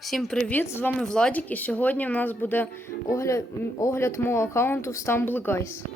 Всім привіт! З вами Владік, і сьогодні у нас буде огляд, огляд мого аккаунту в Stumble Guys.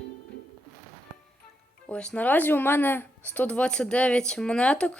Ось наразі у мене 129 монеток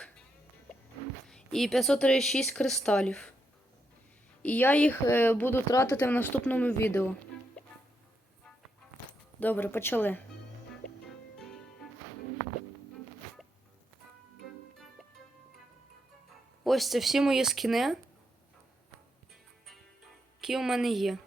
і 536 кристалів. І я їх е, буду тратити в наступному відео. Добре, почали. Ось це всі мої скіни які у мене є.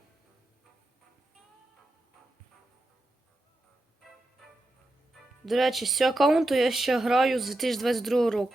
До речі, з цього аккаунту я ще граю з 2022 року.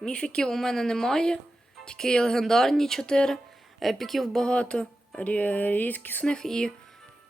Міфіків у мене немає, тільки є легендарні 4. Епіків багато, рі- рідкісних і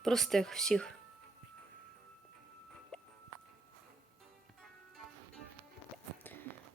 простих всіх.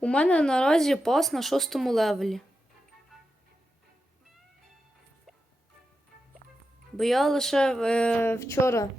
У мене наразі пас на шостому левелі. Бо я лише е, вчора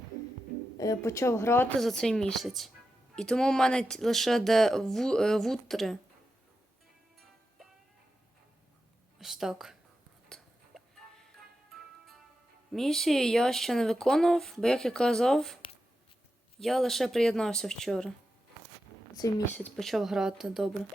е, почав грати за цей місяць. І тому в мене лише де ву, е, 3. Ось так. Місії я ще не виконував, бо, як я казав, я лише приєднався вчора. Цей місяць почав грати добре.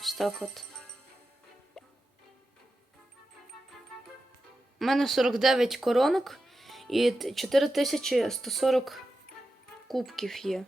Ось так от. У мене 49 коронок і т- 4140 кубків є.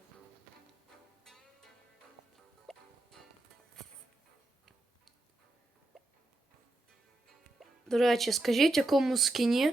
До речі, скажіть, якому скіні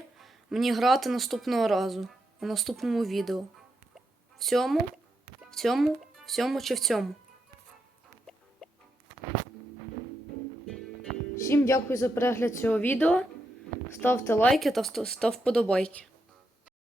мені грати наступного разу у наступному відео. В цьому, в цьому, в цьому чи в цьому. Всім дякую за перегляд цього відео. Ставте лайки та став вподобайки.